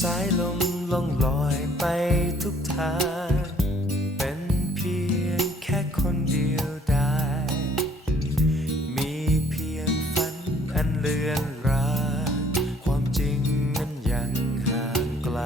สายลมล่องลอยไปทุกทาง เป็นเพียงแค่คนเดียวได้ มีเพียงฝันอันเลือนรางความจริงนั้นยังห่างไกล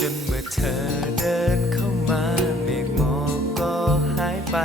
จนเมื่อเธอเดินเข้ามาเมฆหมอกก็หายไป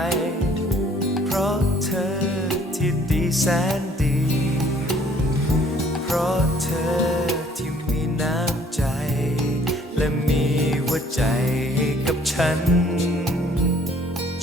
เพราะเธอที่ดีแสนดี เพราะเธอ ใจให้กับฉัน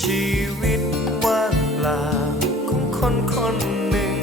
ชีวิตว่างเปล่าของคนคนหนึ่ง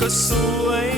ก็สวย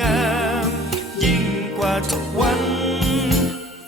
งาม ยิ่งกว่าทุกวัน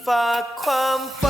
ฝากความฝัน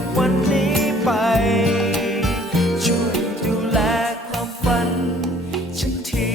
จากวันนี้ไป ช่วยดูแลความฝันฉันที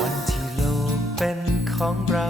วันที่โลกเป็นของเรา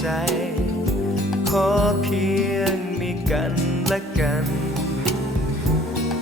ใจ ขอเพียงมีกันและกัน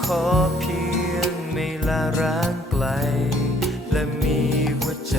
ขอเพียงไม่ลาร้างไกล และมีหัวใจ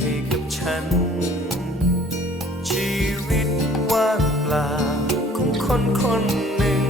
ให้กับฉัน ชีวิตว่างเปล่าของคนคนหนึ่ง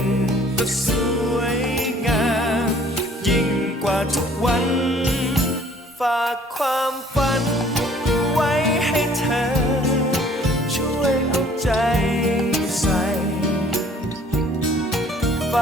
ก็สวยงาม ยิ่งกว่าทุกวัน ฝากความฝัน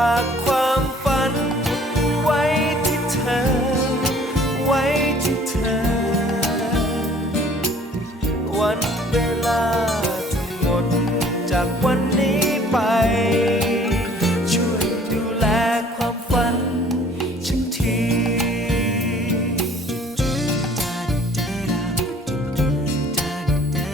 าก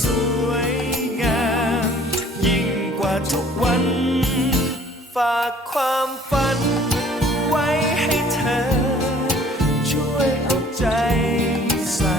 สวยงาม ยิ่งกว่าทุกวัน ฝากความฝันไว้ให้เธอ ช่วยเอาใจใส่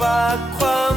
ฝากความ